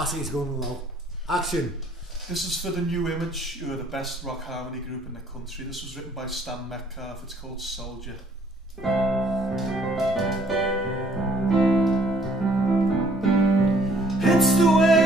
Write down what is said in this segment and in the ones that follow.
Bassy's going low. Action. This is for the New Image, who are the best rock harmony group in the country. This was written by Stan Metcalf. It's called Soldier. It's the way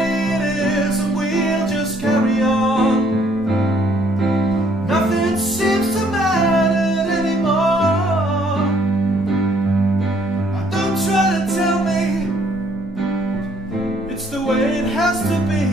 has to be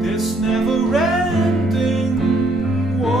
this never ending war.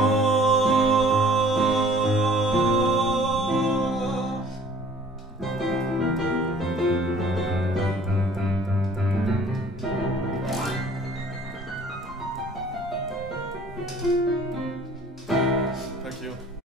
Thank you.